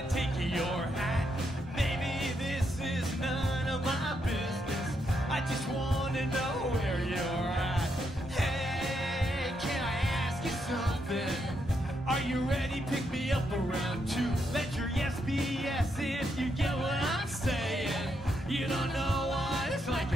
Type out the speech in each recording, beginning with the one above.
I take your hat? Maybe this is none of my business. I just want to know where you're around. Let your yes be yes if you get what I'm saying. You don't know what it's like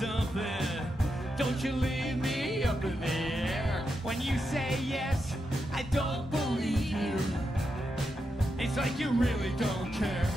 something? Don't you leave me up in the air. When you say yes, I don't believe you. It's like you really don't care.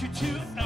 you choose.